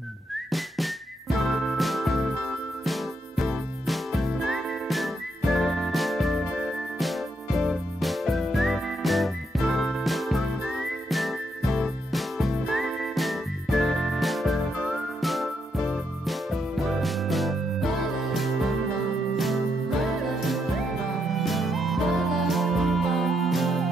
My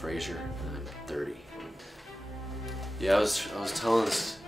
Frazier, and I'm 30. Yeah, I was I was telling this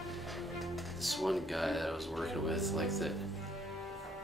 this one guy that I was working with like that.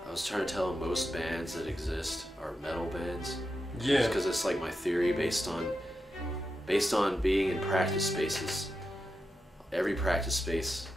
I was trying to tell him most bands that exist are metal bands. Yeah. Because it's like my theory based on based on being in practice spaces. Every practice space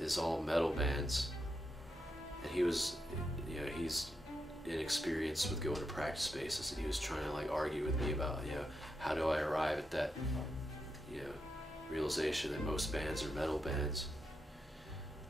is all metal bands, and he was, you know, he's inexperienced with going to practice spaces, and he was trying to like argue with me about, you know, how do I arrive at that, you know, realization that most bands are metal bands.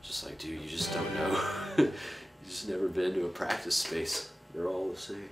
Just like, dude, you just don't know. you just never been to a practice space. They're all the same.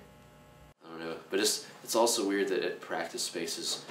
I don't know, but it's it's also weird that at practice spaces,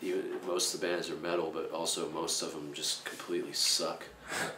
even most of the bands are metal, but also most of them just completely suck.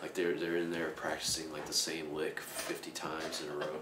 Like they're they're in there practicing like the same lick fifty times in a row.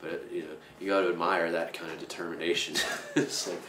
But you know, you got to admire that kind of determination. it's like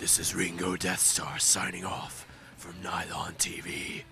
This is Ringo Deathstarr signing off from Nylon TV.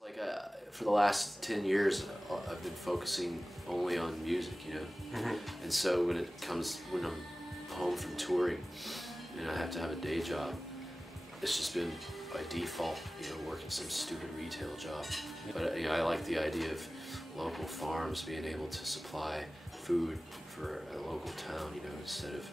like uh, for the last 10 years uh, i've been focusing only on music you know? And so when it comes when i'm home from touring and i have to have a day job it's just been by default you know working some stupid retail job. But uh, you know, i like the idea of local farms being able to supply food for a local town you know instead of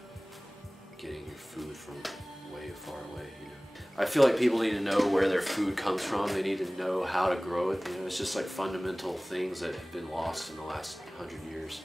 getting your food from way far away, you know. I feel like people need to know where their food comes from. They need to know how to grow it. You know, it's just like fundamental things that have been lost in the last hundred years.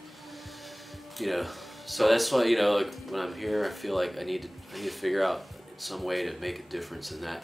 You know, so that's why you know, like when I'm here, I feel like I need to I need to figure out some way to make a difference in that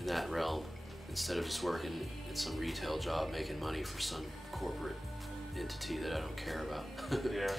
in that realm instead of just working in some retail job making money for some corporate entity that I don't care about. Yeah.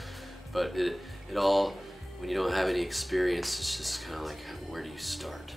but it it all when you don't have any experience it's just kind of like where do you start?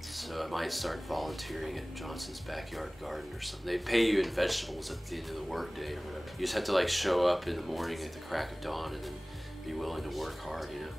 So i might start volunteering at johnson's backyard garden or something. They pay you in vegetables at the end of the workday or whatever. You just have to like show up in the morning at the crack of dawn and then be willing to work hard you know?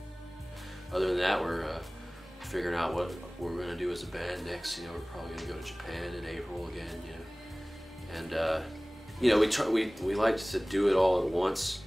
Other than that we're uh, figuring out what we're going to do as a band next you know we're probably to go to japan in april again you know? And uh, you know we try we, we like to do it all at once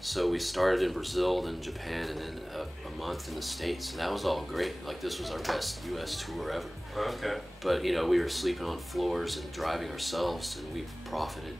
so we started in Brazil, then Japan, and then a, a month in the States, and that was all great. Like this was our best U.S. tour ever. Okay. But you know, we were sleeping on floors and driving ourselves, and we profited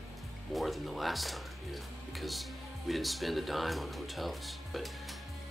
more than the last time. You know, because we didn't spend a dime on hotels. But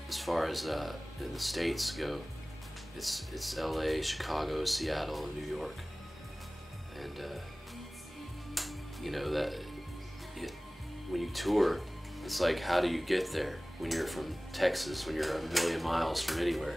as far as uh, in the states go, it's it's L.A., Chicago, Seattle, and New York, and uh, you know that it, when you tour, it's like how do you get there when you're from Texas, when you're a million miles from anywhere.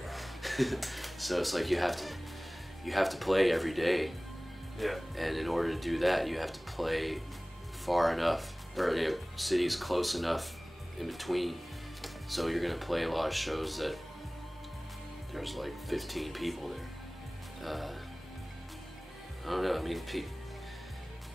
so it's like you have to you have to play every day Yeah. and in order to do that you have to play far enough or you know, cities close enough in between so you're going to play a lot of shows that there's like 15 people there uh, i don't know i mean pe-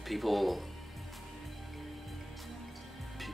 people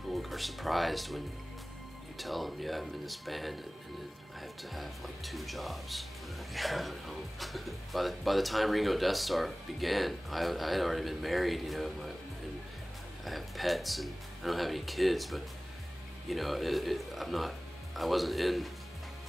people are surprised when you tell them yeah i'm in this band and i have to have like two jobs when I'm at home. by the by the time Ringo Deathstarr began, I, I had already been married, you know, my, and I have pets, and I don't have any kids, but you know, it, it, I'm not, I wasn't in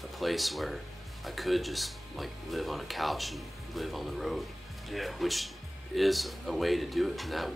a place where I could just like live on a couch and live on the road, Yeah. which is a way to do it, and that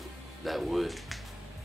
that would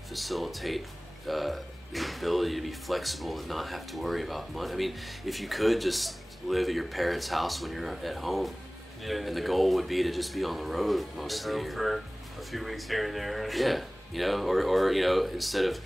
facilitate uh, the ability to be flexible and not have to worry about money. I mean, if you could just live at your parents' house when you're at home, Yeah. and the yeah. goal would be to just be on the road most of the year. for a few weeks here and there. Yeah, you know, or, or you know, instead of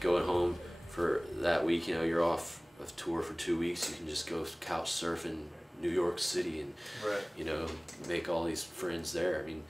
going home for that week, you know, you're off of tour for two weeks, you can just go couch surf in New York City and Right. you know make all these friends there. I mean,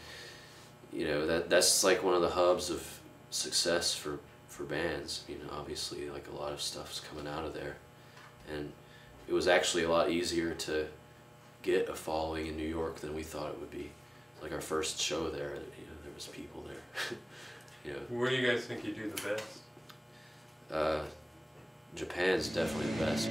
you know that that's like one of the hubs of success for for bands. You know, obviously, like a lot of stuff's coming out of there, and it was actually a lot easier to get a following in New York than we thought it would be. Like our first show there, you know, there was people there. you know, Where do you guys think you do the best? uh, Japan's definitely the best.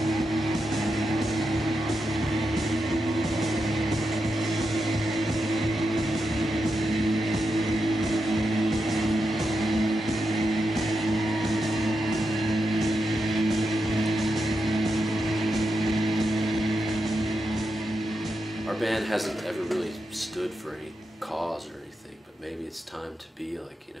Our band hasn't ever really stood for any cause or anything, but maybe it's time to be like, you know,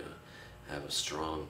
have a strong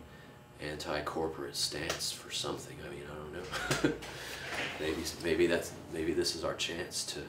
anti-corporate stance for something. I mean, I don't know. maybe maybe that's maybe this is our chance to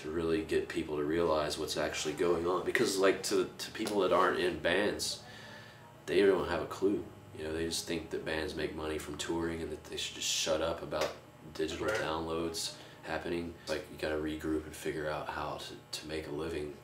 to really get people to realize what's actually going on because like to to people that aren't in bands, they don't have a clue. You know, they just think that bands make money from touring and that they should just shut up about digital Right. downloads happening. Like you got to regroup and figure out how to, to make a living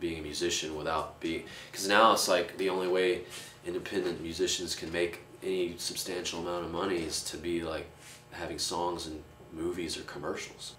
being a musician without being because now it's like the only way independent musicians can make any substantial amount of money is to be like having songs in movies or commercials.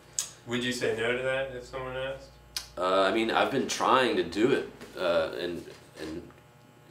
Would you say no to that if someone asked? Uh, I mean, I've been trying to do it uh, and and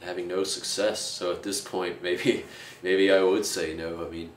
having no success. So at this point, maybe maybe I would say no. I mean,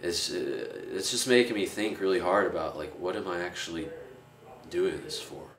it's uh, it's just making me think really hard about like what am I actually doing this for?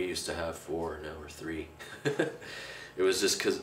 We used to have four, now we're three. it was just because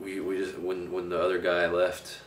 we we just when when the other guy left,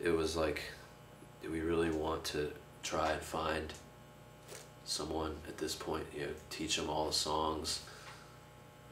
it was like, do we really want to try and find someone at this point? You know, teach them all the songs.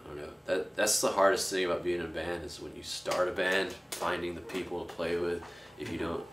I don't know. That that's the hardest thing about being in a band is when you start a band, finding the people to play with. If you don't,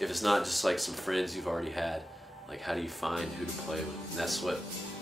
if it's not just like some friends you've already had, like how do you find who to play with? And that's what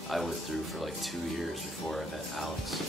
I went through for like two years before I met Alex.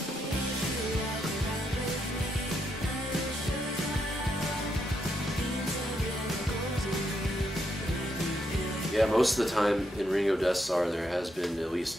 Yeah, most of the time in Ringo Deathstarr, there has been at least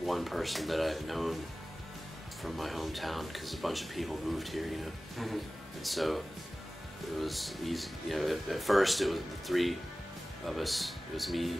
one person that I've known from my hometown because a bunch of people moved here, you know. Mhm. And so it was easy, you know. At, at first, it was the three of us. It was me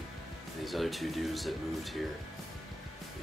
these other two dudes that moved here,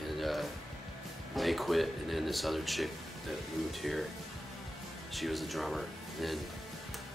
and uh, they quit. And then this other chick that moved here, she was the drummer. And then,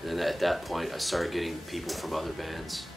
and then at that point, I started getting people from other bands,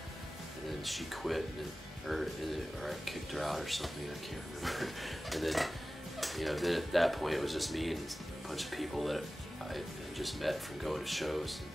and then she quit, and then, or and then, or I kicked her out or something. I can't remember. and then, you know, then at that point, it was just me and a bunch of people that I just met from going to shows. And,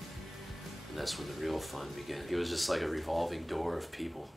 and that's when the real fun began. It was just like a revolving door of people,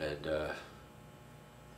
and uh,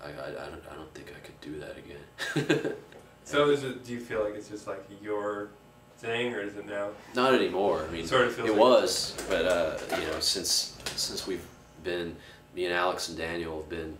I, I, I don't I don't think I could do that again. So is it? Do you feel like it's just like your thing, or is it now? Not anymore. I mean, Sort of feels it like- was, but uh, you know, since since we've been, me and Alex and Daniel have been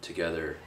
together.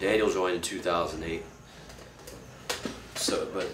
Daniel joined in 2008. So, but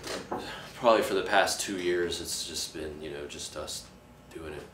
probably for the past two years, it's just been you know just us doing it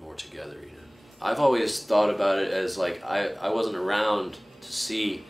more together. You know, I've always thought about it as like I I wasn't around to see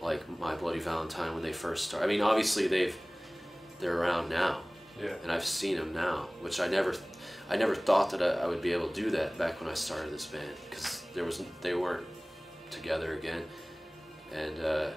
like My Bloody Valentine when they first started. I mean, obviously they've they're around now Yeah. and I've seen them now, which I never, I never thought that I, I would be able to do that back when I started this band because there was they weren't together again, and uh,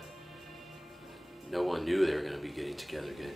no one knew they were going to be getting together again.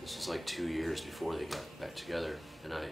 This was like two years before they got back together, and I,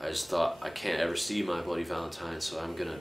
I just thought I can't ever see my Bloody Valentine, so I'm gonna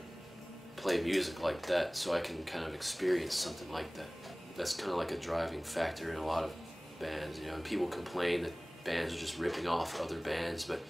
play music like that so I can kind of experience something like that. That's kind of like a driving factor in a lot of bands, you know. And people complain that bands are just ripping off other bands, but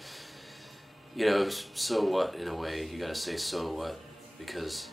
you know, so what? In a way, you gotta say so what because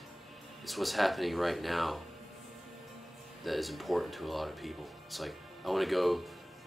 it's what's happening right now that is important to a lot of people. It's like I want to go,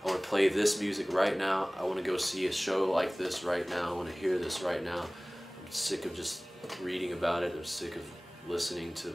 I want to play this music right now. I want to go see a show like this right now. I want to hear this right now. I'm sick of just reading about it. I'm sick of listening to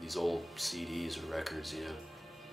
these old CDs or records. You know,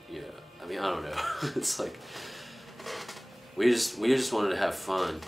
yeah. I mean, I don't know. it's like we just we just wanted to have fun,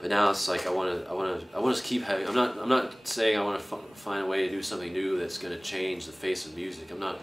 but now it's like I want to I want to I want to keep having. I'm not I'm not saying I want to find a way to do something new that's going to change the face of music. I'm not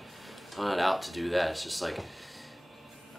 I'm not out to do that. It's just like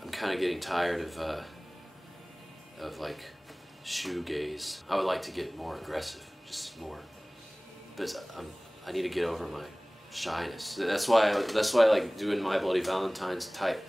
I'm kind of getting tired of uh, of like shoegaze. I would like to get more aggressive, just more. But I'm I need to get over my shyness. That's why I, that's why I like doing my Bloody Valentine's type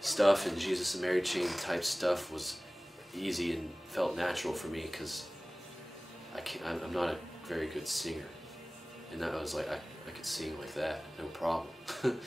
stuff and Jesus and Mary Chain type stuff was easy and felt natural for me because I can't, I'm not a very good singer. And I was like, I, I could sing like that, no problem.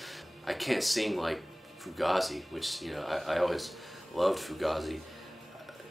I can't sing like Fugazi, which, you know, I, I always loved Fugazi.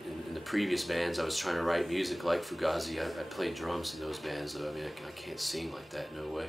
In, in the previous bands, I was trying to write music like Fugazi. I, I played drums in those bands, though. I mean, I, I can't sing like that, no way.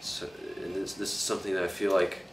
So, and this, this is something that I feel like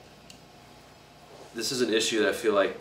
this is an issue that I feel like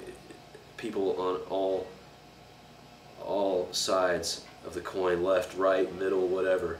people on all all sides of the coin, left, right, middle, whatever,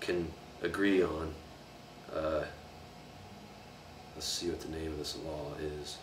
can agree on. Uh, let's see what the name of this law is.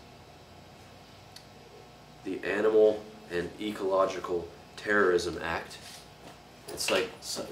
The Animal and Ecological Terrorism Act. It's like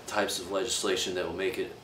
types of legislation that will make it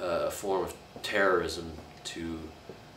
uh, a form of terrorism to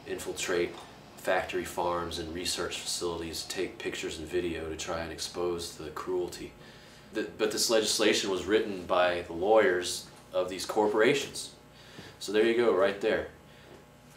infiltrate factory farms and research facilities, take pictures and video to try and expose the cruelty. The, but this legislation was written by the lawyers of these corporations. So there you go, right there.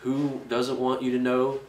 Who doesn't want you to know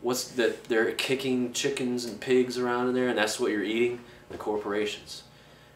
what's that they're kicking chickens and pigs around in there and that's what you're eating? The corporations.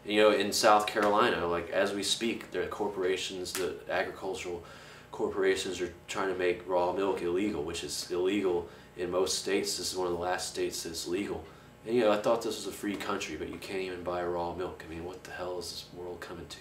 You know, in South Carolina, like as we speak, the corporations, the agricultural corporations are trying to make raw milk illegal, which is illegal in most states. This is one of the last states that's legal. And you know, I thought this was a free country, but you can't even buy raw milk. I mean, what the hell is this world coming to?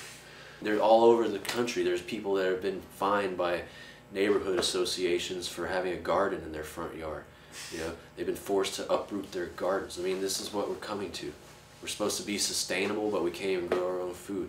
They're all over the country. There's people that have been fined by neighborhood associations for having a garden in their front yard. You know, they've been forced to uproot their gardens. I mean, this is what we're coming to. We're supposed to be sustainable, but we can't even grow our own food.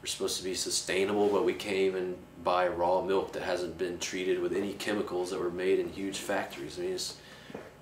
We're supposed to be sustainable, but we can't even buy raw milk that hasn't been treated with any chemicals that were made in huge factories. I mean, it's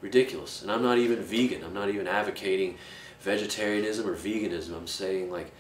ridiculous. And I'm not even vegan. I'm not even advocating vegetarianism or veganism. I'm saying, like,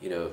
you know,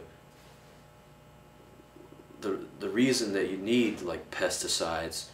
the, the reason that you need, like, pesticides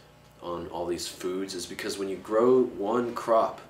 on all these foods is because when you grow one crop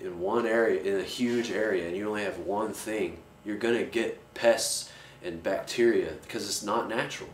in one area, in a huge area, and you only have one thing, you're going to get pests and bacteria because it's not natural.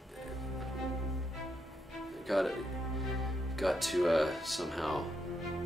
Got got to uh, somehow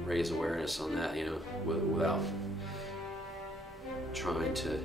raise awareness on that, you know, without trying to.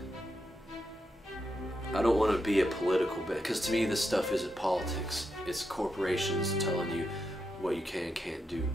I don't want to be a political bit because to me this stuff isn't politics. It's corporations telling you what you can and can't do.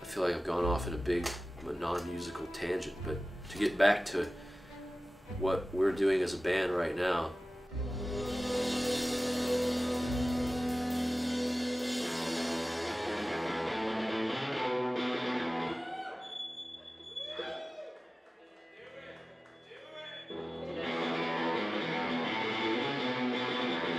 I feel like I've gone off in a big non-musical tangent, but to get back to what we're doing as a band right now.